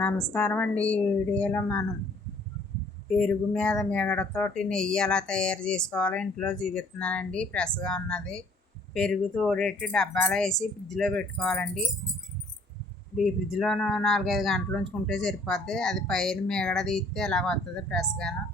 నమస్కారం అండి ఈ వీడియోలో మనం పెరుగు మీద మిగడతోటి నెయ్యి ఎలా తయారు చేసుకోవాలో ఇంట్లో చూపిస్తున్నానండి. ఫ్రెష్గా ఉన్నది. పెరుగు తోడెట్టి డబ్బాలో వేసి ఫ్రిడ్జ్లో పెట్టుకోవాలండి. ఈ ఫ్రిడ్జ్లో నాలుగైదు గంటలు ఉంచుకుంటే సరిపోద్ది. అది పైన మిగడ తీస్తే ఎలాగ వస్తుంది ఫ్రెష్గాను.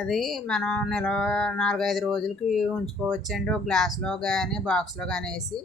అది మనం నిలవ నాలుగైదు రోజులకి ఉంచుకోవచ్చండి. ఒక గ్లాస్లో కానీ బాక్స్లో కానీ వేసి.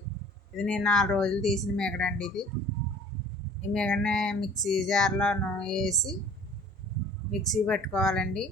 ఇది నేను నాలుగు రోజులు తీసిన మిగడండి ఇది. ఈ మిగడని మిక్సీ జార్లో వేసి మిక్సీ పెట్టుకోవాలండి.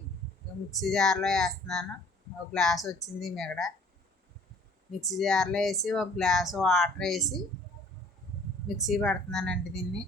మిక్సీ జార్లో వేస్తున్నాను. ఒక గ్లాస్ వచ్చింది మిగడ మిక్సీ జార్లో వేసి ఒక గ్లాస్ వాటర్ వేసి మిక్సీ పెడుతున్నానండి దీన్ని.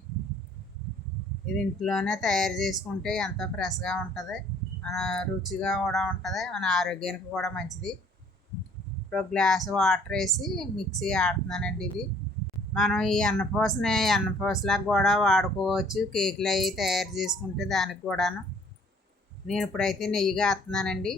ఇది ఇంట్లోనే తయారు చేసుకుంటే ఎంతో ఫ్రెష్గా ఉంటుంది. మన రుచిగా కూడా ఉంటుంది. మన ఆరోగ్యానికి కూడా మంచిది. ఇప్పుడు గ్లాస్ వాటర్ వేసి మిక్సీ ఆడుతున్నానండి ఇది. మనం ఈ అన్నపూసని అన్నపూసలాగా కూడా వాడుకోవచ్చు. కేకులు అవి తయారు చేసుకుంటే దానికి కూడాను. నేను ఇప్పుడైతే నెయ్యి కాస్తున్నానండి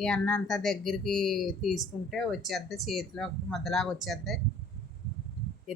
ఈ అన్న అంతా దగ్గరికి తీసుకుంటే వచ్చేద్ది చేతిలో ముద్దలాగా వచ్చేద్ది.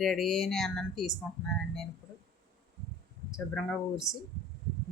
రెడీ అయిన అన్నం తీసుకుంటున్నానండి నేను ఇప్పుడు. శుభ్రంగా ఊర్చి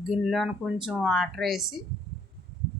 గిన్నెలోని కొంచెం వాటర్ వేసి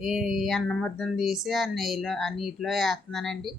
ఈ అన్నం ముద్దను తీసి ఆ నెయ్యిలో ఆ నీటిలో వేస్తున్నానండి.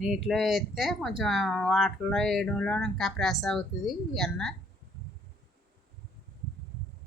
నీటిలో వేస్తే కొంచెం వాటర్లో వేయడంలో ఇంకా ప్రెస్ అవుతుంది ఎన్న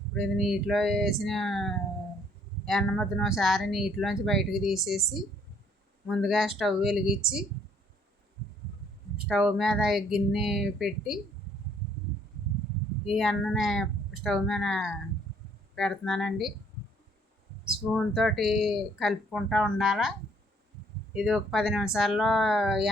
ఇప్పుడు ఇది నీటిలో వేసిన ఎన్న ముద్దను ఒకసారి నీటిలోంచి బయటకు తీసేసి ముందుగా స్టవ్ వెలిగించి స్టవ్ మీద గిన్నె పెట్టి ఈ అన్నని స్టవ్ మీద పెడుతున్నానండి. స్పూన్ తోటి కలుపుకుంటూ ఉండాలా? ఇది ఒక పది నిమిషాల్లో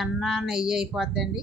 ఎన్న నెయ్యి అయిపోద్దండి.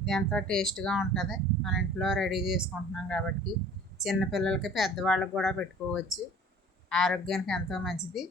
ఇది ఎంతో టేస్ట్గా ఉంటుంది. మన ఇంట్లో రెడీ చేసుకుంటున్నాం కాబట్టి చిన్నపిల్లలకి పెద్దవాళ్ళకి కూడా పెట్టుకోవచ్చు. ఆరోగ్యానికి ఎంతో మంచిది.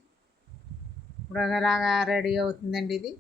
ఇప్పుడు ఒకలాగా రెడీ అవుతుందండి ఇది?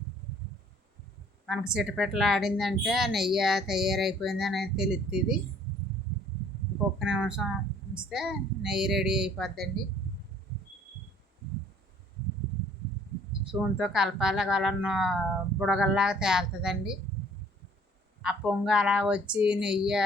మనకు చిటపెట్టలు ఆడిందంటే నెయ్యి తయారైపోయింది అనేది తెలుస్తుంది ఇంకొక నిమిషం ఉంచితే నెయ్యి రెడీ అయిపోద్దండి. స్పూన్తో కలపాలి అలా బుడగల్లాగా తేలుతుందండి. ఆ పొంగు అలా వచ్చి నెయ్యి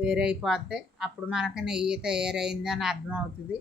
వేరైపోద్ది. అప్పుడు మనకి నెయ్యి తయారైంది అని అర్థం అవుతుంది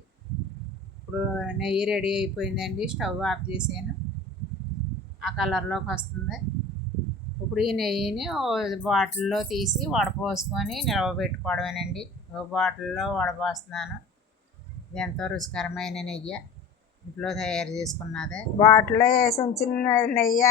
ఇప్పుడు నెయ్యి రెడీ అయిపోయిందండి స్టవ్ ఆఫ్ చేసాను ఆ కలర్లోకి వస్తుంది. ఇప్పుడు ఈ నెయ్యిని బాటిల్లో తీసి వడపోసుకొని నిలవబెట్టుకోవడమేనండి. బాటిల్లో వడపోస్తున్నాను. ఇది ఎంతో రుచికరమైన నెయ్యి. ఇంట్లో తయారు చేసుకున్నదే. బాటిల్లో వేసి ఉంచిన నెయ్యి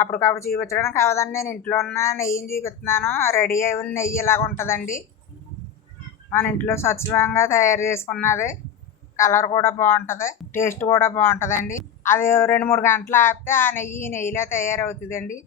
అప్పటికప్పుడు చూపించడానికి కావదండి నేను ఇంట్లో ఉన్న నెయ్యిని చూపిస్తున్నాను. రెడీ అయిన నెయ్యి ఇలాగ ఉంటుందండి. మన ఇంట్లో స్వచ్ఛంగా తయారు చేసుకున్నది. కలర్ కూడా బాగుంటుంది. టేస్ట్ కూడా బాగుంటుందండి. అది రెండు మూడు గంటలు ఆపితే ఆ నెయ్యి నెయ్యిలో తయారవుతుందండి.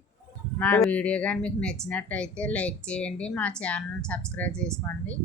మా వీడియో కానీ మీకు నచ్చినట్టయితే లైక్ చేయండి. మా ఛానల్ని సబ్స్క్రైబ్ చేసుకోండి.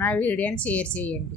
మా వీడియోని షేర్ చేయండి.